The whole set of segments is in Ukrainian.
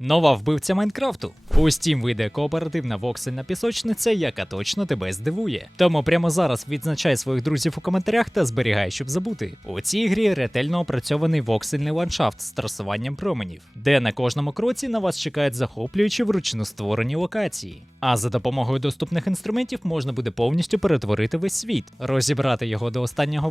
Нова вбивця Майнкрафту. У Steam вийде кооперативна воксельна пісочниця, яка точно тебе здивує. Тому прямо зараз відзначай своїх друзів у коментарях та зберігай, щоб забути. У цій грі ретельно опрацьований воксельний ландшафт з трасуванням променів, де на кожному кроці на вас чекають захоплюючі вручну створені локації. А за допомогою доступних інструментів можна буде повністю перетворити весь світ, розібрати його до останнього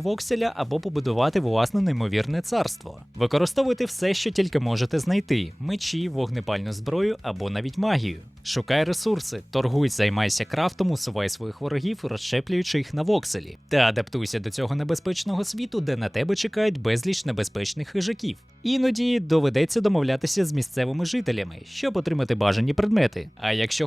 вокселя або побудувати власне неймовірне царство. Використовуйте все, що тільки можете знайти: мечі, вогнепальну зброю або навіть магію. Шукай ресурси, торгуй, займайся крафтом, усувай своїх ворогів, розщеплюючи їх на вокселі. Та адаптуйся до цього небезпечного світу, де на тебе чекають безліч небезпечних хижаків. Іноді доведеться домовлятися з місцевими жителями, щоб отримати бажані предмети. А якщо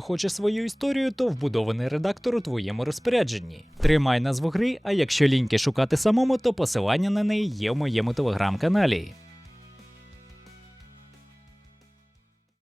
хочеш свою історію, то вбудований редактор у твоєму розпорядженні. Тримай назву гри, а якщо ліньки шукати самому, то посилання на неї є в моєму телеграм-каналі.